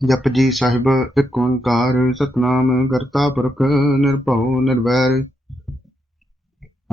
ਜਪਜੀ ਸਾਹਿਬ, ਇੱਕ ਓੰਕਾਰ, ਸਤਨਾਮ, ਕਰਤਾ ਪੁਰਖ, ਨਿਰਭਉ, ਨਿਰਵੈਰ।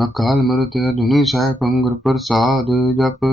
ਅਕਾਲ ਮੂਰਤ ਅਜੂਨੀ ਸੈਭੰ ਗੁਰ ਪ੍ਰਸਾਦ ਜਪ।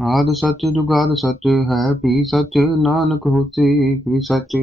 ਆਦ ਸੱਚ, ਜੁਗਾਦ ਸੱਚ, ਹੈ ਵੀ ਸੱਚ, ਨਾਨਕ ਹੋਸੀ ਵੀ ਸੱਚ।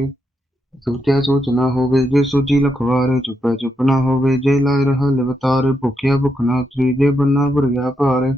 ਸੋਚਿਆ ਸੋਚ ਨਾ ਹੋਵੇ, ਜੇ ਸੋਚੀ ਲਖਵਾਰ, ਚੁੱਪੈ ਚੁੱਪ ਨਾ ਹੋਵੇ, ਜੇ ਲਾਇ ਰਹਾ ਲਿਵਤਾਰ, ਭੁਖਿਆ ਭੁਖ ਨਾ ਉਤਰੀ, ਜੇ ਬੰਨਾ ਭੁਰਿਆ ਭਾਰ।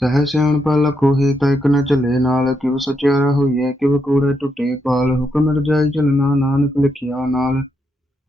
ਸਹਿ ਸਿਆਣ ਪਾ ਲਖੋਹੇ ਤਾਂ ਇਕ ਨ ਚੱਲੇ ਨਾਲ, ਕਿਵ ਸਚਿਆਰਾ ਹੋਈਐ ਕਿਵ ਕੂੜੇ ਟੁੱਟੇ ਪਾਲ। ਹੁਕਮ ਰਜਾਈ ਚਲਣਾ ਨਾਨਕ ਲਿਖਿਆ ਨਾਲ।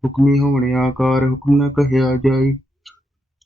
ਹੁਕਮੀ ਹੋਵਣ ਆਕਾਰ, ਹੁਕਮ ਨ ਕਹਿਆ ਜਾਈ।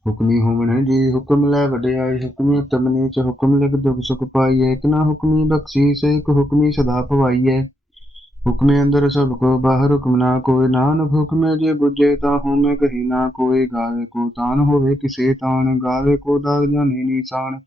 ਹੁਕਮੀ ਹੋਵਣ ਜੀ, ਹੁਕਮ ਲੈ ਵਡਿਆਈ। ਹੁਕਮੀ ਉਤਮ ਨੀਚ, ਹੁਕਮ ਲਿਖ ਦੁਖ ਸੁਖ ਪਾਈਐ। ਨਾ ਹੁਕਮੀ ਬਖਸ਼ੀਸ ਇਕ ਹੁਕਮੀ ਸਦਾ ਭਵਾਈਐ ਹੁਕਮੇ ਅੰਦਰ ਸਭ ਕੋ ਬਾਹਰ ਹੁਕਮ ਨਾ ਕੋਈ ਨਾਨਕ ਹੁਕਮੇ ਜੇ ਬੁਝੇ ਤਾਂ ਹੋਮੇ ਕਹੀ ਨਾ ਕੋਈ ਗਾਵੇ ਕੋ ਤਾਨ ਹੋਵੇ, ਕਿਸੇ ਤਾਨ। ਗਾਵੇ ਕੋ ਦਾਗ ਜਾਣੇ ਨੀਸਾਨ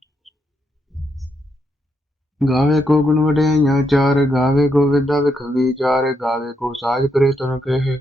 ਗਾਵੇ ਕੋ ਗੁਣ ਵਡਿਆਈਆਂ ਚਾਰ, ਗਾਵੇ ਕੋ ਵਿਦਾ ਵਿਖ ਵਿਚਾਰ ਗਾਵੇ ਕੋ ਸਾਜ ਕਰੇ ਤਨ ਕਹੇ।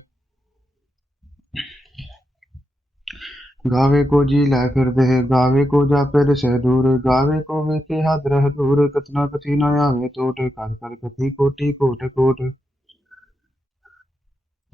ਗਾਵੇ ਕੋ ਜੀ ਲੈ ਫਿਰਦੇ, ਗਾਵੇ ਕੋ ਜਾਪੇ ਰਸੈ ਦੂਰ, ਗਾਵੇ ਕੋ ਵੇਖੇ ਹੱਦ ਰਹਿ ਦੂਰ, ਕਤਨਾ ਕਥੀ ਨਾ ਆਵੇ ਟੋਟ ਕਰ ਕਰ ਕਥੀ ਕੋਟੀ ਕੋਟ ਕੋਟ।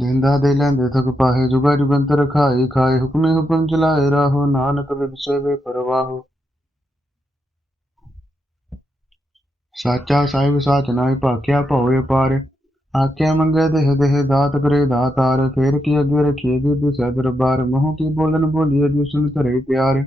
ਦਿੰਦਾ ਦੇ ਲੈਂਦੇ ਥਕ ਪਾਹੇ, ਜੁਗਾ ਜੁਗੰਤਰ ਖਾਈ ਖਾਏ, ਹੁਕਮੇ ਹੁਕਮ ਚਲਾਏ ਰਾਹੋ, ਨਾਨਕ ਵਿਗਸੇ ਵੇ ਪਰਵਾਹੋ। ਸਾਚਾ ਸਾਹਿਬ ਸਾਚ ਨਾ ਭਾਖਿਆ ਭਉ ਅਪਾਰ ਆਖਿਆ ਮੰਗੇ ਦੇਹ ਦੇਹ ਦਾਤ ਕਰੇ ਦਾਤਾਰ ਫੇਰ ਕੀ ਅੱਗੇ ਰਖੀਏ ਜੀ ਦਿਸੈ ਦਰਬਾਰ। ਮੋਹ ਕੀ ਬੋਲਨ ਬੋਲੀਏ ਜੀ ਸੁਨ ਧਰੇ ਪਿਆਰ।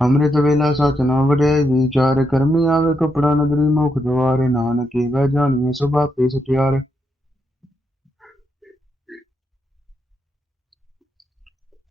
ਅੰਮ੍ਰਿਤ ਵੇਲਾ ਸਚ ਨਾ ਵਡਿਆਈ ਵਿਚਾਰ। ਕਰਮੀ ਆਵੇ ਕਪੜਾ ਨਦਰੀ ਮੁਖ ਦੁਆਰੇ। ਨਾਨਕੇ ਵੈ ਜਾਣੀਏ ਸੁਭਾਪੇ ਸਟਿਆਰ।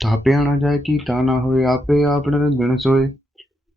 ਥਾਪਿਆ ਨਾ ਜਾਏ ਕੀਤਾ ਨਾ ਹੋਏ। ਆਪੇ ਆਪ ਨਿਰੰਜਨ ਸੋਏ।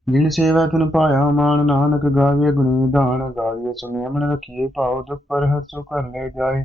ਜਿਨ ਸੇਵਾ ਤਨ ਪਾਇਆ ਮਾਨ ਨਾਨਕ ਗਾਵੇ ਗੁਣੀ ਵਿਧਾਨ ਗਾਵੇ, ਸੁਨੇ ਮਨ ਰਖੀਏ ਭਾਉ ਦੁਖ ਪਰ ਹਸੋ ਕਰ ਲੈ ਜਾਏ।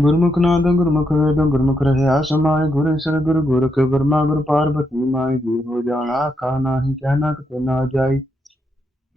ਗੁਰਮੁਖ ਨਾਦ ਗੁਰਮੁਖ ਵੇਦ ਗੁਰਮੁਖ ਰਹਿਆ ਸਮਾਏ, ਗੁਰ ਸਰ ਗੁਰ ਗੁਰਖ ਬਰਮਾ ਗੁਰ ਪਾਰਬਤੀ ਮਾਈ ਜੀ ਹੋ ਜਾਣਾ, ਕਾ ਨਾਹੀ ਕਹਿਣਾ ਕਿਤੇ ਨਾ ਜਾਈ।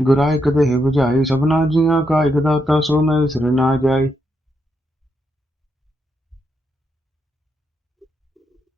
ਗੁਰਾ ਇਕ ਦੇਹ 부ਝਾਈ ਸਭਨਾ ਜੀਆਂ ਕਾ ਇਕ ਦਾਤਾ, ਸੋ ਮੈਂ ਵਿਸਰ ਨਾ ਜਾਈ।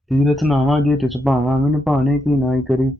ਤੀਰਥ ਨਾਵਾ ਜੇ ਤਿਸ ਭਾਵਾ ਮਿਨ ਭਾਣੇ ਕੀ ਨਾਈ ਕਰੀ।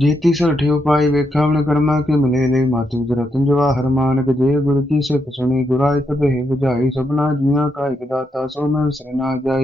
ਜੀਤੀ ਸਰਠੇ ਉਪਾਈ ਵੇਖਾ ਮਨ ਕਰਮਾ ਕੇ ਮਿਲੇ ਲੈ ਮਾਤੂ ਰਤਨ ਜਵਾਹਰ ਮਾਨਕ ਜੇ ਗੁਰ ਕੀ ਸਿਫਤ ਸੁਣੀ, ਗੁਰਾ ਇਕ ਦੇਹ 부ਝਾਈ ਸਭਨਾ ਜੀਆਂ ਕਾ ਇਕ ਦਾਤਾ, ਸੋ ਮੈਂ ਵਿਸਰ ਨਾ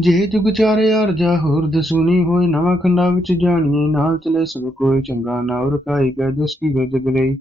ਜੇ ਜੁਗ ਚਾਰੇ ਅਰਜਾ ਹੋਰ ਦਸੂਨੀ ਹੋਏ, ਨਵਾਂ ਖੰਡਾ ਵਿੱਚ ਜਾਣੀਏ, ਨਾਲ ਚਲੇ ਸਭ ਕੋਈ ਚੰਗਾ ਨਾ ਉਰ ਕਾਈ ਗੈ ਜਿਸ ਕੀ ਗਜਗ ਲਈ।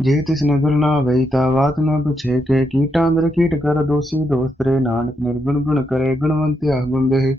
ਜੇ ਤਿਸ ਨਦਰ ਨਾ ਵਈ, ਤਾ ਬਾਤ ਨਾ ਪੁੱਛੇ ਕੇ, ਕੀਟਾਂ ਅੰਦਰ ਕੀਟ ਕਰ, ਦੋਸੀ ਦੋਸਤ ਰੇ, ਨਾਨਕ ਨਿਰਗੁਣ ਗੁਣ ਕਰੇ, ਗੁਣਵੰਤ ਆਹ ਗੁੰਦੇ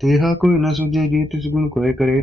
ਤੇਹਾ ਕੋਈ ਨਾ ਸੁਝੇ ਜੀ, ਤਿਸ ਗੁਣ ਕੋਏ ਕਰੇ।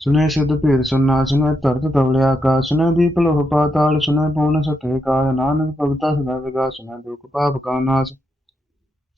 ਸੁਨੇ ਸਿਧ ਭੇਦ ਸੁਨਾ ਸੁਨੇ ਧਰਤ ਤਵਲਿਆ ਕਾ ਸੁਨੇ ਦੀਪ ਲੋਹ ਪਾਤਾਲ ਸੁਨੇ ਪਉਨ ਸਕੇ ਕਾਲ ਨਾਨਕ ਭਗਤਾ ਸਦਾ ਵਿਗਾ ਸੁਨੇ ਦੁਖ ਪਾਪ ਕਾ ਨਾਸ।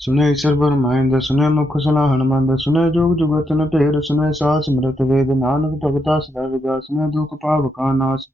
ਸੁਨੇ ਈਸ਼ਰ ਬਰਮਾਇੰਦ ਸੁਨੇ ਮੁਖ ਸਲਾਹਣ ਮੰਦ ਸੁਨੇ ਜੋਗ ਜੁਗਤ ਨ ਢੇਰ ਸੁਨੇ ਸਾਸ ਸਮਰਤ ਵੇਦ, ਨਾਨਕ ਭਗਤਾ ਸਦਾ ਵਿਗਾ ਸੁਨੇ ਦੁਖ ਪਾਪ ਕਾ ਨਾਸ।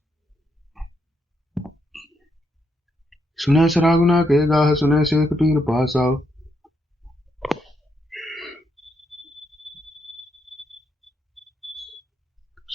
ਸੁਨੇ ਸਰਾਗੁਨਾ ਕੇ ਗਾਹ ਸੁਨੇ ਸੇਖ ਪੀਰ ਪਾਸਾਓ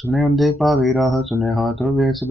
ਸੁਨੇ ਅੰਦੇ ਭਾਵੇ ਰਾਹ ਸੁਨੇਹਾ ਵੇਸ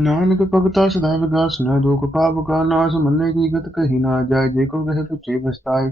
ਨਾਨਕ ਭਗਤਾ ਸਦਾ ਵਿਗਾ ਸੁਨੇ ਦੁਖ ਪਾਪ ਕਾ ਨਾਸ, ਮੰਨੇ ਕੀ ਗਤ ਕਹੀ ਨਾ ਜਾਏ, ਜੇ ਕੋ ਗਹਿ ਪੁੱਛੇ ਪਛਤਾਏ।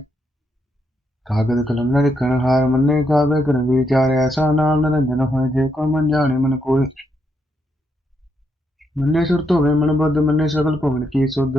ਕਾਗਦ ਕਲਮ ਨ ਲਿਖਣ ਹਾਰ, ਮੰਨੇ ਕਾਵੇ ਕਰ ਵਿਚਾਰ, ਐਸਾ ਨਾਮ ਨਿਰੰਜਨ ਹੋਏ, ਜੇ ਕੋ ਮਨ ਜਾਣੇ ਮਨ ਕੋਏ। ਮੰਨੇ ਸੁਰ ਧੋਵੇ ਮਨ ਬੁੱਧ, ਮੰਨੇ ਸਗਲ ਭਵਨ ਕੀ ਸੁਧ।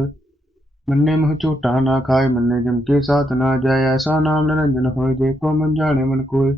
ਮੰਨੇ ਮਹ ਝੂਟਾ ਨਾ ਖਾਏ, ਮੰਨੇ ਜਮ ਕੇ ਸਾਥ ਨਾ ਜਾਏ, ਐਸਾ ਨਾਮ ਨਿਰੰਜਨ ਹੋਏ, ਜੇ ਕੋ ਮਨ ਜਾਣੇ ਮਨ ਕੋਈ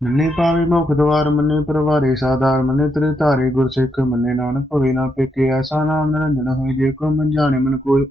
ਮੰਨੇ ਪਾਵੇ ਮੁਖ ਦਵਾਰ, ਮੰਨੇ ਪਰਵਾਰੇ ਸਾਦਾਰ ਮੰਨੇ ਤੇਰੇ ਧਾਰੇ ਗੁਰ ਸਿੱਖ ਮੰਨੇ ਨਾਨਕ ਭਵੇ ਨਾ ਪੇਕੇ। ਐਸਾ ਨਾਮ ਨਿਰੰਜਨ ਹੋਏ ਜੇ ਕੋ ਮਨ ਜਾਣੇ ਮਨ ਕੋਈ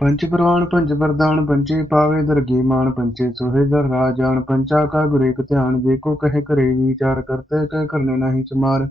ਪੰਚ ਪ੍ਰਵਾਨ ਪੰਚ ਵਰਦਾਨ ਪੰਚੇ ਪਾਵੇ ਦਰਗੇ ਮਾਨ ਪੰਚੇ ਸੋਹੇ ਦਰ ਰਾਜਾਨ ਪੰਚਾ ਕਾ ਗੁਰੇ ਕ ਧਿਆਨ, ਜੇ ਕੋ ਕਹੇ ਕਰੇ ਵਿਚਾਰ ਕਰਤੇ, ਕਹਿ ਕਰਨੇ ਨਹੀਂ ਸਮਾਰ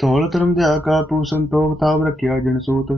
ਤੋਲ ਧਰਮ ਧਿਆ ਕਾ ਪੂ ਸੰਤੋਖ ਤਾਪ ਰਖਿਆ ਜਨ ਸੂਤ।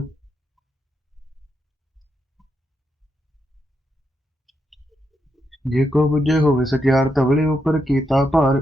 ਜੇ ਕੋ ਬੁਝੇ ਹੋਵੇ ਸਟਿਆਰ ਤਵਲੇ ਉਪਰ ਕੀਤਾ ਭਾਰ,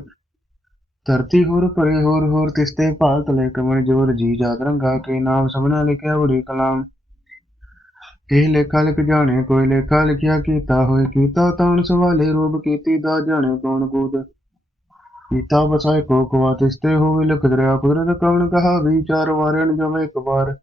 ਧਰਤੀ ਹੋਰ ਪਰੇ ਹੋਰ ਹੋਰ ਤਿਸਤੇ ਭਾਲ ਤਲੇ ਕਮਣ ਜੋਰ ਜੀ, ਜਾਤ ਰੰਗਾ ਕੇ ਨਾਮ ਸਭਨਾ ਲਿਖਿਆ ਉੜੀ ਕਲਾਮ। ਇਹ ਲੇਖਾ ਲਿਖ ਜਾਣੇ, ਕੋਈ ਲੇਖਾ ਲਿਖਿਆ ਕੀਤਾ ਹੋਏ, ਕੀਤਾ ਤਾਣ ਸਵਾਲੇ ਰੂਪ ਕੀਤੀ ਦਾ ਜਾਣੇ ਕੌਣ ਕੂਦ। ਕੀਤਾ ਬਸਾਏ ਕੋ ਕਵਾ ਤਿਸਤੇ ਹੋਵੇ ਲਿਖ ਦਰਿਆ ਕੁਦਰਤ ਕਵਣ ਕਹਾ ਵਿਚਾਰ ਵਾਰਨ ਜਵੇ ਇੱਕ ਵਾਰ।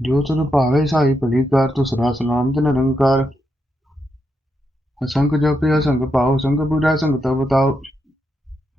ਜੋ ਤੁਧ ਭਾਵੇ ਸਾਈ ਭਲੀ ਕਾਰ ਤੁਸਰਾ ਸਲਾਮ ਤੇ ਨਿਰੰਕਾਰ ਅਸੰਖ ਜਪਿ ਅਸੰਖ ਪਾਉ ਸੰਗ ਬੁਰਾ ਸੰਗ ਤਬ ਤਾਉ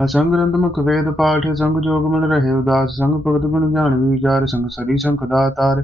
ਅਸੰਗ ਰੰਦ ਮੁਖ ਵੇਦ ਪਾਠ, ਸੰਗ ਜੋਗ ਮਨ ਰਹੇ ਉਦਾਸ। ਸੰਗ ਭਗਤ ਗੁਣ ਜਾਣ ਵਿਚਾਰ, ਸੰਗ ਸਰੀ ਸੰਖ ਦਾਤਾਰ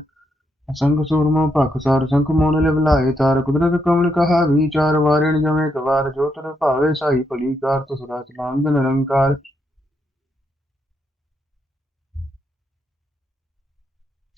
ਅਸੰਗ ਸੂਰਮੋ ਭਖ ਸਾਰ ਸੰਖ ਮੋਨ ਲਿਵ ਲਾਏ ਤਾਰ। ਕੁਦਰਤ ਕਵਣ ਕਹਾ ਵਿਚਾਰ, ਵਾਰਣ ਜਮੇ ਕਵਾਰ। ਜੋ ਤੁਧ ਭਾਵੇ ਸਾਈ ਭਲੀ ਕਾਰ ਤੁਸਰਾ ਸਲਾਮ ਤੇ ਨਿਰੰਕਾਰ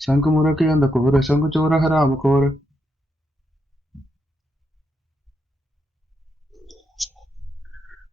ਸੰਖ ਮੁਰਖ ਅੰਧ ਕੋਰ ਸੰਗ ਚੋਰ ਹਰਾਮ ਕੋਰ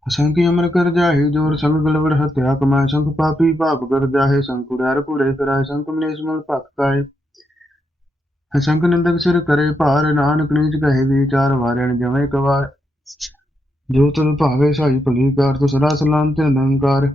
ਸੰਖ ਅਮਰ ਕਰ ਜਾਹੇ ਜੋਰ ਸੰਗ ਗਲਵੜ ਹਤਿਆ ਕਮਾਏ ਸੰਖ ਪਾਪੀ ਪਾਪ ਕਰ ਜਾਹੇ ਸੰਖ ਕੁੜਾਰ ਕੁੜੇ ਫਿਰਾਏ ਸੰਖ ਮਲੇਸ਼ ਮਲ ਭਖ ਕਾਏ ਸੰਖ ਨੰਦਕ ਸਿਰ ਕਰੇ ਭਾਰ ਨਾਨਕ ਨੀਚ ਕਹੇ ਵਿਚਾਰ ਵਾਰਣ ਜਵੇਂ ਕਵਾਰ ਜੋ ਤੁਲ ਭਾਵੇ ਸਾਈ ਭਲੀ ਕਾਰ ਤੁ ਸਦਾ ਸਲਾਮ ਤੇ ਨਿਰੰਕਾਰ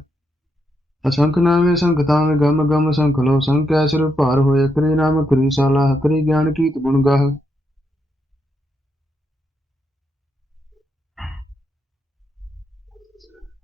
ਅਸੰਖ ਨਾਮੇ ਸੰਖ ਤਾਵੇਂ ਗਮ ਗਮ ਸੰਖ ਲੋ ਸੰਖ ਐਸਰ ਭਾਰ ਹੋਏ ਕਰੀ ਨਾਮ ਕਰੀ ਸਾਲਾ, ਕਰੀ ਗਿਆਨ ਕੀਤ ਗੁਣ ਗਾਹ।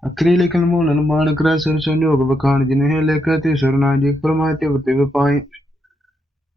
ਅਕਰੀ ਲਿਖਨ ਮੂਲਨ ਮਾਨ ਕਰੈ ਸਿਰ ਸੰਯੋਗ ਬਖਾਨ ਜਿਨਹਿ ਲਿਖੈ ਤੇ ਸਰਨਾ ਜੀ ਫਰਮਾਇ ਤੇ ਤਿਵ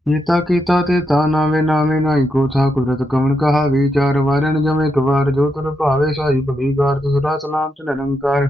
ਜੀਤਾ ਕੀਤਾ ਤੇ ਤਾ ਨਾਵੇ ਨਾਵੇ ਨਾਈ ਕੋ ਥਾ ਕੁਦਰਤ ਕਵਣ ਕਹਾ, ਵਿਚਾਰ ਵਾਰਨ ਜਮੇ ਕਵਾਰ ਜੋ ਤਨ ਭਾਵੇ ਸਾਈ ਭਲੀ ਕਾਰ ਤੁਸਰਾ ਸਲਾਮ ਤੇ ਨਿਰੰਕਾਰ।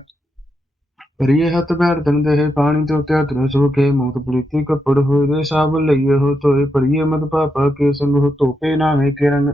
ਪਰਿਏ ਹੱਥ ਪੈਰ ਤਨ ਦੇਹ ਪਾਣੀ ਤੋਂ ਉਤੇ ਹੱਥ ਮੂਤ ਪ੍ਰੀਤੀ ਕਪੜ ਹੋਏ ਦੇ ਸਾਬ ਲਈਏ ਹੋ ਤੋਏ ਪਰਿਏ ਮਤ ਪਾਪਾ ਕੇ ਸੰਗ ਹੋ ਤੋਪੇ ਨਾਵੇਂ ਕੇ ਰੰਗ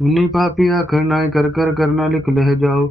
ਉਨੀ ਪਾਪੀ ਆਖਰ ਨਾਇ ਕਰ ਕਰ ਕਰਨਾ ਲਿਖ ਲਹਿ ਜਾਓ।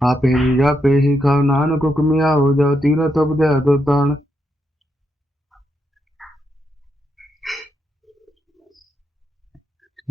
ਆਪੇ ਹੀ ਆਪੇ ਹੀ ਖਾਓ, ਨਾਨਕ ਹੁਕਮਿਆ ਹੋ ਜਾਓ ਤੀਰਥ ਤਬ ਦੇ ਤੋ ਤਾਣ।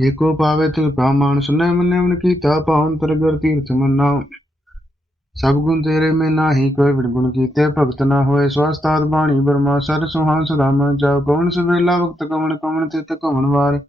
ਏਕੋ ਪਾਵੇ ਤਿਲ ਪਾ, ਮਾਨਸ ਨੈ ਮਨੈ ਮਨ ਕੀਤਾ ਪਾਉਨ ਤਰਗਰ ਤੀਰਥ ਮਨਾਉ ਸਭ ਗੁਣ ਤੇਰੇ ਮੈਂ ਨਾਹੀ, ਕੋਈ ਵਿਣ ਕੀਤੇ ਭਗਤ ਨਾ ਹੋਏ। ਸਵਸਤਾਦ ਬਾਣੀ ਬਰਮਾ, ਸਰ ਸੁਹਾਨ ਸਦਾ ਮਨ ਜਾਉ ਕਵਣ ਸਵੇਲਾ ਵਕਤ ਕਵਣ ਕਵਣ ਤਿਤ ਕਵਣ ਵਾਰ।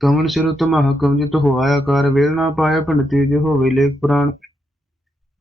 ਕਵਣ ਸਿਰ ਤੁਮ ਹਕਮ ਜਿਤ ਹੋਇਆ ਕਰ ਵੇਲ ਨਾ ਪਾਇਆ ਪੰਡਤੀ ਜੇ ਹੋਵੇ ਲੇਖ ਪੁਰਾਣ।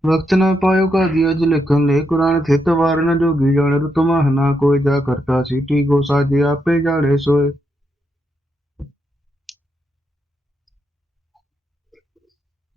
ਵਕਤ ਨਾ ਪਾਇਓ ਕਾਦੀ ਅਜ ਲਿਖਣ ਲੈ ਕੁਰਾਨ ਥਿਤ ਵਾਰ ਨ ਜੋਗੀ ਜਾਣ ਰਤਮ ਨਾ ਕੋਈ ਜਾ ਕਰਤਾ। ਸੀਟੀ ਗੋ ਸਾਜੇ, ਆਪੇ ਜਾਣੇ ਸੋਏ।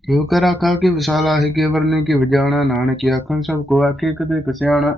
ਕਿਉ ਕਰ ਆਖਾ ਕਿ ਵਿਸ਼ਾਲਾ ਆਖਣ, ਸਭ ਕੋ ਆਖੇ ਕਦੇ ਕਸਿਆਣਾ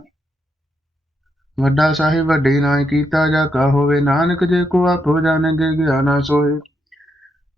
ਵੱਡਾ ਸਾਹਿਬ ਵੱਡੀ ਨਾਇ ਕੀਤਾ ਜਾ ਕਾ ਹੋਵੇ, ਨਾਨਕ ਜੇ ਕੋ ਆਪੋ ਜਾਣਗੇ ਗਿਆਨਾ ਸੋਏ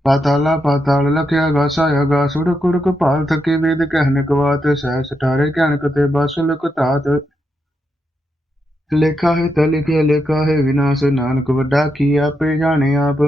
ਪਾਤਾਲਾ ਪਾਤਾਲ ਲਖਿਆ ਗਾਸਾ ਅਗਾ ਸੁੜ ਕੁੜਕ ਭਾਲ ਥਕੇ ਵੇਦ ਕਹਿਨ ਕਵਾਤ, ਸਹਿ ਸਟਾਰੇ ਕਹਿਣ ਕਤੇ ਬਸ ਲਕ ਲੇਖਾ ਹੈ ਤ ਲਿਖਿਆ, ਲੇਖਾ ਹੈ ਵਿਨਾਸ਼, ਨਾਨਕ ਵੱਡਾ ਕੀ ਆਪੇ ਜਾਣੇ ਆਪ।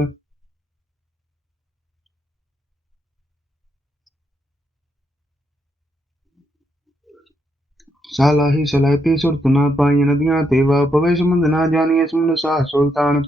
ਸਾਲਾਹੀ ਸਲਾਇਤੀ ਸੁਰਤ ਨਾ ਪਾਈ ਨਦੀਆਂ ਤੇ ਵਾ ਪਵੇ ਸਮੁੰਦ ਨਾ ਜਾਣੀਏ ਸਮੁੰਦ ਸਾਹ ਸੁਲਤਾਨ।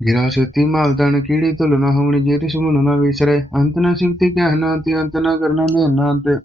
ਗਿਰਾ ਸਤੀ ਮਾਲ ਤਨ ਕੀੜੀ ਤੁਲ ਨਾ ਹੋਣੀ ਜੇ ਤਿਸ ਮੁਨ ਨਾ ਵਿਸਰੇ। ਅੰਤ ਨਾ ਸਿਵਤੀ ਕਹਿਣਾ ਤੇ ਅੰਤ ਨਾ ਕਰਨਾ ਦੇ ਨਾਂ ਤੇ।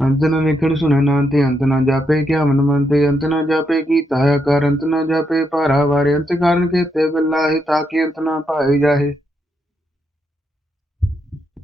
ਅੰਤ ਨਾ ਵਿਖੜ ਸੁਣੇ ਨਾਂ ਤੇ ਅੰਤ ਨਾ ਜਾਪੇ ਕਿਆ ਮਨ ਮਨ ਤੇ ਅੰਤ ਨਾ ਜਾਪੇ ਕੀ ਤਾਇਆ ਕਰ ਅੰਤ ਨਾ ਜਾਪੇ ਭਾਰਾ ਵਾਰੇ। ਅੰਤ ਕਾਰਨ ਕੇ ਤੇ ਬਿਲਾਹੀ ਤਾਂ ਕਿ ਅੰਤ ਨਾ ਪਾਏ ਜਾਹੇ।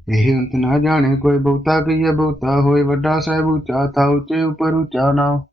ਇਹ ਅੰਤ ਨਾ ਜਾਣੇ ਕੋਈ ਬਹੁਤਾ ਕਹੀਏ ਬਹੁਤਾ ਹੋਏ ਵੱਡਾ ਸਾਹਿਬ ਉੱਚਾ, ਤਾ ਉੱਚੇ ਉੱਪਰ ਉੱਚਾ ਨਾ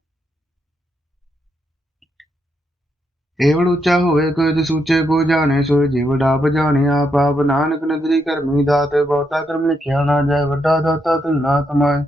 ਏਵੜ ਉੱਚਾ ਹੋਵੇ ਕੋਈ ਤਿਸ ਉੱਚੇ ਕੋ ਜਾਣੇ, ਸੋਏ ਜਿਵੜ ਆਪ ਜਾਣੇ, ਆਪ ਆਪ ਨਾਨਕ ਨਦਰੀ ਕਰਮੀ ਦਾਤ, ਬਹੁਤਾ ਕਰਮ ਲਿਖਿਆ ਨਾ ਜਾਏ, ਵੱਡਾ ਦਾਤਾ ਤੁਲ ਤਮਾਏ।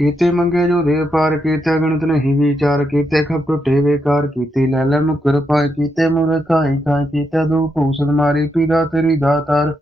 ਕੀਤੇ ਮੰਗੇ ਜੋ ਦੇ ਪਾਰ ਕੀਤੇ, ਗਣਤ ਨਹੀਂ ਵਿਚਾਰ ਕੀਤੇ, ਖਪ ਟੁੱਟੇ ਵੇਕਾਰ ਕੀਤੇ, ਲੈ ਲੈ ਮੁਕਰ ਪਾਏ ਕੀਤੇ ਮੁਰ ਖਾਈ ਖਾਈ ਕੀਤੇ, ਦੋ ਭੂਸਦ ਮਾਰੀ ਪੀਦਾ ਤੇਰੀ ਦਾਤਾਰ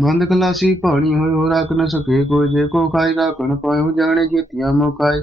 ਬੰਦ ਕਲਾਸੀ ਪਾਣੀ ਹੋਏ ਹੋ ਰੱਖ ਨ ਸਕੇ ਕੋਈ, ਜੇ ਕੋ ਖਾਈ ਰਾਖਣ ਪਾਇਓ ਜਾਣੇ ਕੀਤੀਆਂ ਮੁਕਾਏ।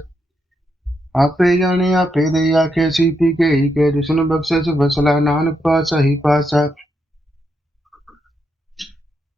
ਆਪੇ ਜਾਣੇ, ਆਪੇ ਦੇ ਆਖੇ ਸੀਤੀ ਕੇ ਹੀ ਕੇ, ਜਿਸਨ ਬਖਸ਼ਿਸ਼ ਵਸਲਾ ਨਾਨਕ ਪਾਸਾ ਹੀ ਪਾਸਾ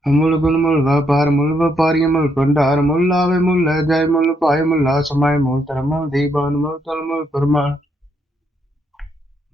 ਅਮੁਲ ਗੁਣ ਮੁਲ ਵਪਾਰ, ਮੁਲ ਵਪਾਰੀ ਮੁਲ ਭੰਡਾਰ, ਮੁਲ ਲਾਵੇ ਮੁਲ ਜਾਏ, ਮੁਲ ਭਾਏ ਮੁਲ ਸਮਾਏ, ਮੁਲ ਧਰਮ ਦੀਵਾਨ, ਮੁਲ ਤਲ, ਮੁਲ ਫਰਮਾਨ।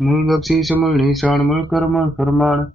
ਮੁਲ ਬਖਸ਼ੀਸ਼, ਮੁਲ ਨਿਸ਼ਾਨ, ਮੁਲ ਕਰਮ ਫਰਮਾਨ।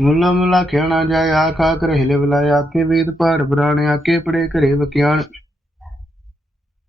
ਮੁੱਲਾ ਮੁੱਲਾ ਖਿਆਣਾ ਜਾਏ, ਆਖ ਕਰ ਹਿਲੇ ਬੁਲਾਏ ਆਕੇ ਵੇਦ ਪਾੜ ਬਰਾਣੇ ਆਕੇ ਪੜੇ ਘਰੇ ਵਕਿਆਣ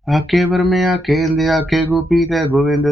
ਆਕੇ ਵਰਮੇ ਆਕੇ ਇੰਦੇ ਆਕੇ ਗੋਪੀ ਤੇ ਗੋਵਿੰਦ।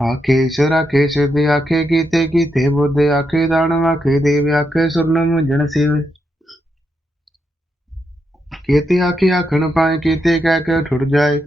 ਆਖੇ ਆਖੇ ਸਿੱਧ, ਆਖੇ ਕੀਤੇ ਕੀਤੇ ਬੁੱਧ, ਆਖੇ ਦਾਨਵ ਆਖੇ ਦੇਵ, ਆਖੇ ਸੁਰਨ ਮੁੰਜਣ ਸਿਵ। ਕੀਤੇ ਆਖੇ ਆਖਣ ਪਾਏ, ਕੀਤੇ ਕਹਿ ਕੇ ਠੁਰ ਜਾਏ।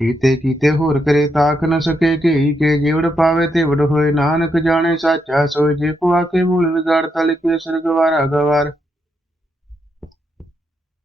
ਕੀਤੇ ਕੀਤੇ ਹੋਰ ਕਰੇ ਤਾਖ ਨ ਸਕੇ ਕਿ ਕੇ ਜਿਵੜ ਪਾਵੇ ਤੇ ਵੜ ਹੋਏ। ਨਾਨਕ ਜਾਣੇ ਸਾਚਾ ਸੋਏ, ਜੇ ਕੋ ਆਖੇ ਭੂਲ ਵਿਗਾੜ, ਤਲ ਕੇ ਸਰਗਵਾਰਾ ਗਵਾਰ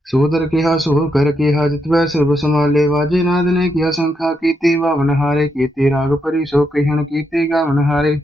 ਸੋਦਰ ਕਿਹਾ ਸੋ ਕਰ ਕਿਹਾ ਜਿਤਵੈ ਸਰਬ ਸਮਾਲੇ ਵਾਜੇ ਨਾਦ ਨੇ ਕਿਹਾ, ਸੰਖਾ ਕੀਤੀ ਭਵਨ ਹਾਰੇ ਕੀਤੀ, ਰਾਗ ਪਰੀ ਸੋ ਕਹਿਣ ਕੀਤੀ, ਗਾਵਨ ਹਾਰੇ।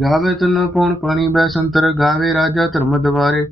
ਗਾਵੇ ਤਨ ਪੌਣ ਪਾਣੀ, ਬੈ ਸੰਤਰ, ਗਾਵੇ ਰਾਜਾ ਧਰਮ ਦਵਾਰੇ।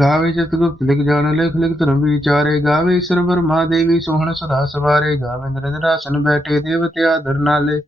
ਗਾਵੇ ਚਤ ਲਿਖ ਜਾਣ, ਲਿਖ ਲਿਖ ਧਰਮ ਵਿਚਾਰੇ। ਗਾਵੇ ਈਸ਼ਰ ਬਰਮਾ ਦੇਵੀ, ਸੋਹਣ ਸਦਾ ਸਵਾਰੇ। ਗਾਵੇ ਨਰਿੰਦਰ ਆਸਨ ਬੈਠੇ, ਦੇਵਤੇ ਆਦਰ ਨਾਲੇ।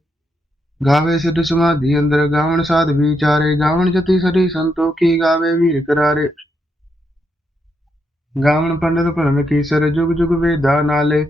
ਗਾਵੇ ਸਿੱਧ ਸਮਾਧੀ ਅੰਦਰ, ਗਾਵਣ ਸਾਧ ਵਿਚਾਰੇ। ਗਾਵਣ ਜਤੀ ਸਦੀ ਸੰਤੋਖੀ, ਗਾਵੇ ਵੀਰ ਕਰਾਰੇ। ਗਾਵਣ ਪੰਡਤ ਭਰਨ ਕੀ ਸਰ ਜੁਗ ਜੁਗ ਵੇਦਾ ਨਾਲੇ।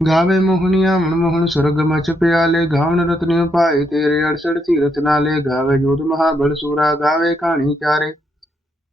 ਗਾਵੇ ਮੋਹਣੀਆਂ ਮਨ ਮੋਹਨ ਸੁਰਗ ਮਚ ਪਿਆਲੇ। ਗਾਵਣ ਰਤਨਿ ਭਾਈ ਤੇਰੇ ਅੜਸੜ ਤੀਰਥ ਨਾਲੇ। ਗਾਵੇ ਜੋਤ ਮਹਾਬਲ ਸੂਰਾ, ਗਾਵੇ ਕਹਾਣੀ ਚਾਰੇ।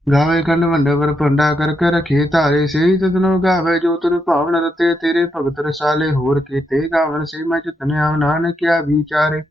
ਗਾਵੇ ਕੰਡ ਵੰਡਵਰ ਪੰਡਾ ਕਰ ਕਰ ਰਖੇ ਧਾਰੇ ਸੇਈ ਤਦਨੋ ਗਾਵੇ ਜੋਤ ਤੁਰ ਭਾਵਨ ਰਤੇ। ਤੇਰੇ ਭਗਤ ਰਸਾਲੇ ਹੋਰ ਕੀਤੇ ਗਾਵਨ ਸੇ ਮੈਂ ਚਤਨਿਆ ਨਾਨਕ ਕਿਆ ਵਿਚਾਰੇ।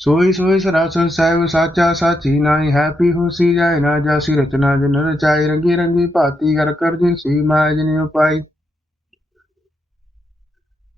ਸੋਈ ਸੋਈ ਸਰਾਸਰ ਸਾਹਿਬ ਸਾਚਾ ਸਾਚੀ ਨਾਹੀ, ਹੈਪੀ ਹੋਸੀ ਜਾਏ ਨਾ ਜਾਸੀ, ਰਚਨਾ ਜਨ ਰਚਾਈ, ਰੰਗੀ ਰੰਗੀ ਭਾਤੀ, ਕਰ ਕਰ ਜਿਨ ਸੀ ਮਾਇ ਜਿਨ ਉਪਾਈ।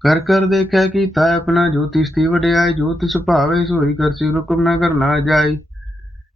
ਕਰ ਕਰ ਦੇਖੈ ਕੀਤਾ ਆਪਣਾ ਜੋਤੀ, ਸਤੀ ਵਡਿਆਈ, ਜੋਤ ਸੁਭਾਵੇ ਸੋਈ ਕਰਸੀ ਹੁਕਮ ਨਾ ਕਰਨਾ ਜਾਈ।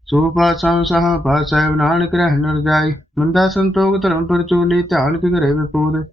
ਸੋ ਪਾਸਾਂ ਸਹਾ ਪਾਸਹਿਬ ਨਾਨਕ ਰਹਿ ਨਰ ਜਾਈ ਮੰਦਾ ਸੰਤੋਖ ਧਰਮ ਪਰਚੋਲੇ ਧਿਆਨ ਕੇ ਘਰੇ ਵਿਪੋਦ।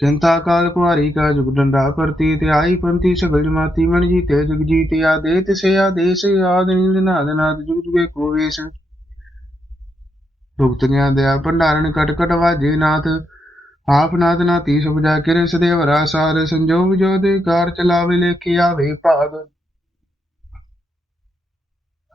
ਚਿੰਤਾ ਕਾਲ ਕੁਹਾਰੀ ਕਾ ਜੁਗ ਡੰਡਾ ਪਰਤੀ ਤੇ ਆਈ ਪੰਤੀ ਸਗਲ ਜਮਾਤੀ ਮਨ ਜੀਤੇ ਜੁਗ ਜੀਤ ਆਦੇ ਤਿਸੇ ਆਦੇਸ, ਆਦ ਨੀਲ ਨਾਦ ਨਾਦ ਜੁਗ ਜੁਗੇ ਕੋ ਵੇਸ। ਭੁਗਤ ਗਿਆ ਦਿਆ ਭੰਡਾਰਨ ਕਟ ਕਟ ਨਾਥ, ਆਪ ਨਾਥ ਨਾਤੀ ਸੁਭ ਜਾ ਕਿਰੇ ਸਦੇਵਰਾ ਸਾਰ, ਸੰਜੋਗ ਜੋ ਦੇ ਕਾਰ ਚਲਾਵੇ ਲੇਖੇ ਆਵੇ ਭਾਗ।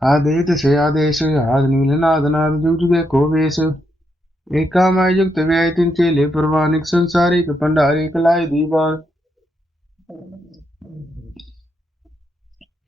ਆਦੇ ਤਿਸੇ ਆਦੇਸ, ਆਦ ਨੀਲ ਨਾਦ ਨਾਦ ਜੁਗ ਜੁਗੇ ਕੋ ਵੇਸ। ਏਕਾ ਮਾਇ ਜੁਗਤ ਵਿਆਇ ਤਿਨ ਚੇਲੇ ਪ੍ਰਵਾਨਿਕ ਸੰਸਾਰਿਕ ਭੰਡਾਰੀ ਕਲਾਈ ਦੀਵਾਨ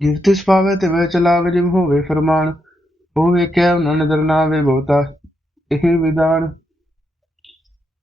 ਜਿਵ ਤਿਸ ਪਾਵੇ ਤੇ ਵੈ ਚਲਾਵੇ ਜਿਵ ਹੋਵੇ ਫਰਮਾਨ ਉਹ ਵੇਖਿਆ ਉਹਨਾਂ ਇਹ ਵਿਧਾਨ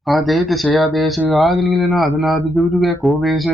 ਆਦੇ ਤਿਸੇ ਆਦੇਸ ਆਦ ਨੀਲ ਨਾਦ ਨਾਦ ਜੁਗ ਜੁਗੇ ਕੋ ਵੇਸ,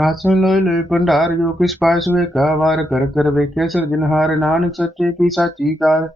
ਆਸਨ ਲੋਇ ਲੋਇ ਭੰਡਾਰ ਜੋ ਕਿਸ ਪਾਸ ਵੇਖਾ ਵਾਰ ਕਰ ਕਰ ਵੇਖੇ ਸਿਰਜਨਹਾਰ ਨਾਨਕ ਸੱਚੇ ਕੀ ਸਾਚੀ ਕਾਰ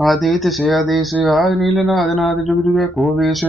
ਆਦੇ ਸੇ ਆਦੇਸ ਆਦ ਨੀਲ ਨਾਦ ਨਾਦ ਜੁਗ ਜੁਗੇ ਕੋ ਵੇਸ।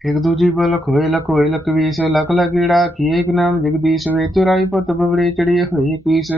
ਇਕ ਦੂਜੀ ਬਲ ਲਖ ਹੋਏ ਲਖ ਹੋਏ ਲਖ ਵੀਸ ਲਖ ਲਗੀੜਾ ਕੀ ਨਾਮ ਜਗਦੀਸ਼ ਵੇ ਤੁਰਾਈ ਪਤ ਬਵੜੇ ਚੜੀ ਹੋਈ ਕੀਸ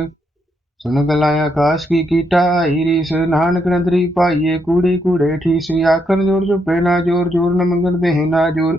ਸੁਨ ਗਲਾਂ ਆਕਾਸ਼ ਕੀ ਕੀਟਾ ਆਈ ਰੀਸ, ਨਾਨਕ ਨਦਰੀ ਪਾਈਏ ਕੂੜੇ ਕੂੜੇ ਠੀਸ। ਆਖਣ ਜੋਰ ਝੁਪੇ ਨਾ ਜੋਰ ਜੋਰ ਨ ਮੰਗਣ ਦੇ ਨਾ ਜੋਰ।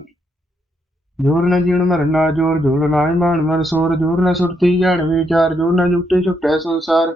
ਜੋਰ ਨ ਜੀਣ ਮਰਨ ਨਾ ਜੋਰ ਜੋਰ ਨਾ ਮਾਨ ਮਰ ਸੋਰ। ਜੋਰ ਨ ਸੁਰਤੀ ਜਾਣ ਵਿਚਾਰ ਜੋਰ ਨ ਜੁਟੇ ਛੁਟੈ ਸੰਸਾਰ।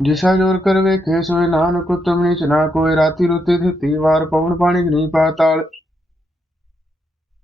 ਜਿਸਾ ਜੋਰ ਕਰ ਵੇਖੇ ਸੋਏ ਨਾਨਕ ਉਤਮ ਨੀਚ ਨਾ ਕੋਈ ਰਾਤੀ ਰੁਤੀ ਧਿਤੀ ਵਾਰ ਪਵਨ ਪਾਣੀ ਗਨੀ ਪਾਤਾਲ।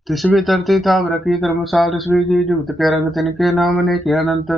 ਤਿਸ ਵੀ ਤਰਤੇ ਤਾਵ ਰਖੀ ਧਰਮਸਾਲ ਤਿਸ ਵੀ ਜੀ ਜੁਗਤ ਕੇ ਰੰਗ ਤਿਨ ਕੇ ਨਾਮ ਨੇ ਕੇ ਅਨੰਤ।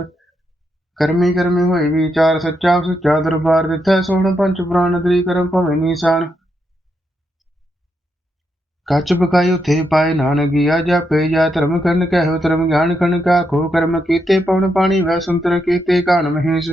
ਕਰਮੀ ਕਰਮੀ ਹੋਈ ਵਿਚਾਰ ਸੱਚਾ, ਸੁੱਚਾ ਦਰਬਾਰ ਦਿੱਤਾ ਸੋਹਣ ਪੰਚ ਪ੍ਰਾਨ ਦਰੀ ਕਰਮ ਭਵੇਂ ਨੀਸਾਨ ਕੱਚ ਬਕਾਈ ਉਥੇ ਪਾਏ ਨਾਨਕ ਗਿਆ ਜਾਪੇ ਜਾ ਧਰਮ ਖੰਡ ਕਹਿਓ, ਧਰਮ ਗਿਆਨ ਖੰਡ ਕਾ ਖੋ ਕਰਮ ਕੀਤੇ, ਪਵਨ ਪਾਣੀ ਵੈ ਸੁੰਤਰ ਕੀਤੇ, ਕਾਨ ਮਹੇਸ਼।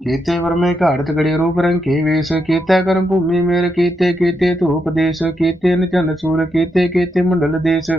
ਕੀਤੇ ਵਰਮੇ ਘਾੜਤ ਗੜੇ ਰੂਪ ਰੰਗ ਕੇ ਵੇਸ, ਕੀਤਾ ਕਰਮ ਭੂਮੀ ਮੇਰ, ਕੀਤੇ ਕੀਤੇ ਧੂਪ ਦੇਸ, ਕੀਤੇ ਨਚਨ ਸੂਰ, ਕੀਤੇ ਕੀਤੇ ਮੰਡਲ ਦੇਸ।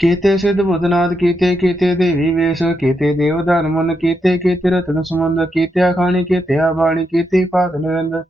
ਕੀਤੇ ਸਿਧ ਬੁੱਧਨਾਦ ਕੀਤੇ ਕੀਤੇ ਦੇਵੀ ਵੇਸ, ਕੀਤੇ ਦੇਵਦਾਨ ਮਨ, ਕੀਤੇ ਕੀਤੇ ਰਤਨ ਸਮੁੰਦ ਕੀਤੇ ਖਾਣੀ ਕੀਤੇ ਬਾਣੀ ਕੀਤੇ ਪਾਤ ਨਿਰੰਦ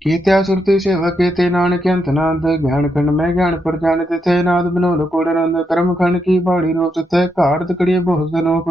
ਕੀਤੇ ਸੁਰਤੀ ਸੇਵਾ ਕੀਤੇ ਨਾਨਕ ਅੰਤ ਨਾਦ, ਗਿਆਨ ਖੰਡ ਮੈਂ ਗਿਆਨ ਪ੍ਰਚਾਨ ਤਿਥੇ ਨਾਦ ਬਨੋਲ ਕੋੜ ਰੰਦ, ਕਰਮ ਖੰਡ ਕੀ ਬਾਣੀ ਰੂਪ ਤਿਥੇ ਘਾੜਤ ਕੜੀਏ ਬਹੁਤ ਜਨੋਪ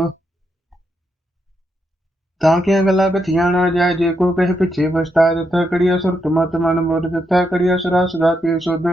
ਤਾਂਕਿਆਂ ਗੱਲਾਂ ਕਥੀਆਂ ਨਾ ਜਾਏ, ਜੇ ਕੋ ਕਹੇ ਪਿੱਛੇ ਪਛਤਾ ਦਿੱਤਾ ਕੜੀਆ ਸੁਰਤ ਮਤ ਮਨ ਬੁੱਧ ਦਿੱਤਾ ਕੜੀਆ ਸੁਰਾ ਸਦਾ ਕੀ ਸੁਧ।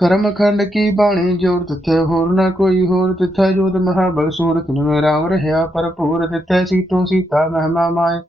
ਕਰਮ ਖੰਡ ਕੀ ਬਾਣੀ ਜੋਰ ਤਿੱਥੇ ਹੋਰ ਨਾ ਕੋਈ ਹੋਰ ਤਿੱਥੇ ਜੋਤ ਮਹਾਬਲ ਸੂਰਤ ਨਿਮੇ ਰਾਮ ਰਹਿਆ ਭਰਪੂਰ ਤਿੱਥੇ ਸੀਤੋ ਸੀਤਾ ਮਹਿਮਾ ਮਾਏ।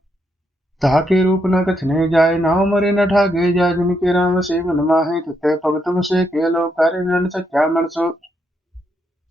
ਤਾ ਕੇ ਰੂਪ ਨ ਕਥਨੇ ਜਾਏ, ਨਾ ਮਰੇ ਨ ਠਾਗੇ ਜਾ ਜਿਨ ਕੇ ਰਾਮ ਸੇ ਮਨ ਮਾਹੇ ਤਿੱਥੇ ਭਗਤ ਵਸੇ ਕੇ ਲੋ ਕਰੇ ਨਨ ਸੱਚਾ ਮਨ ਸੋ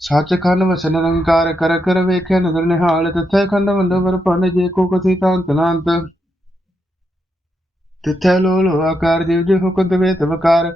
ਸੱਚ ਖੰਡ ਵਸਨ ਨਿਰੰਕਾਰ ਕਰ ਕਰ ਵੇਖੇ ਨਦਰ ਨਿਹਾਲ, ਤਿੱਥੇ ਖੰਡ ਵੰਡਵਰ ਪੰਨ ਜੇ ਕੋ ਕਥੀ ਤਾਂਤ ਨਾਂਤ। ਤਿੱਥੇ ਲੋ ਆਕਾਰ ਜਿਵ ਜਿ ਹੁਕਮ ਦਵੇ ਤਵਕਾਰ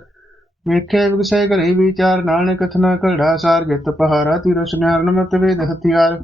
ਵੇਖੇ ਵਿਗਸੇ ਘਰੇ ਵਿਚਾਰ, ਨਾਨਕ ਕਥਨਾ ਘੜਾ ਸਾਰ, ਜਿਤ ਪਹਾਰਾ ਤਿਰ ਸੁਨਿਆਰਨ ਮਤ ਵੇਦ ਹਥਿਆਰ।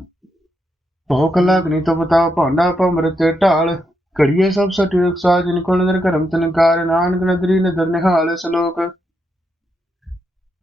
ਭੋਕ ਲਗਨੀ ਤੋ ਬਤਾਓ ਭਾਂਡਾ ਭਮਰ ਤੇ ਢਾਲ। ਘੜੀਏ ਸਭ ਸਟਿ ਰਕਸਾ ਜਿਨ ਕੋ ਨਦਰ ਕਰਮ ਤਨਕਾਰ ਨਾਨਕ ਨਦਰੀ ਨਦਰ ਨਿਹਾਲ ਸਲੋਕ।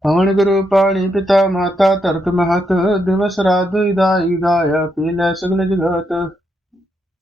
ਪਵਨ ਗੁਰੂ ਪਾਣੀ ਪਿਤਾ ਮਾਤਾ ਧਰਤ ਮਹਤ, ਦਿਵਸ ਰਾਤ ਇਦਾਈ ਗਾਇਆ, ਪੀ ਸਗਲ ਜਗਤ।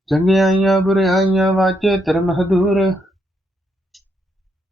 ਚੰਗਿਆਈਆਂ ਬੁਰਾਈਆਂ ਵਾਚੇ ਧਰਮ ਹਦੂਰ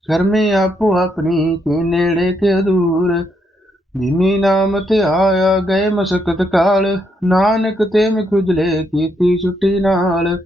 ਕਰਮੇ ਆਪੋ ਆਪਣੀ ਕੇ ਨੇੜੇ ਕੇ ਦੂਰ ਜਿਨੀ ਨਾਮ ਤੇ ਆਇਆ ਗਏ ਮਸਕਤ ਕਾਲ। ਨਾਨਕ ਤੇ ਖੁਜਲੇ ਕੀਤੀ ਛੁੱਟੀ ਨਾਲ।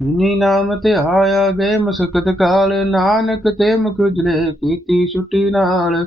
ਜਿਨੀ ਨਾਮ ਤੇ ਆਇਆ ਗਏ ਮਸਕਤ ਕਾਲ। ਨਾਨਕ ਤੇ ਖੁਜਲੇ ਕੀਤੀ ਛੁੱਟੀ ਨਾਲ।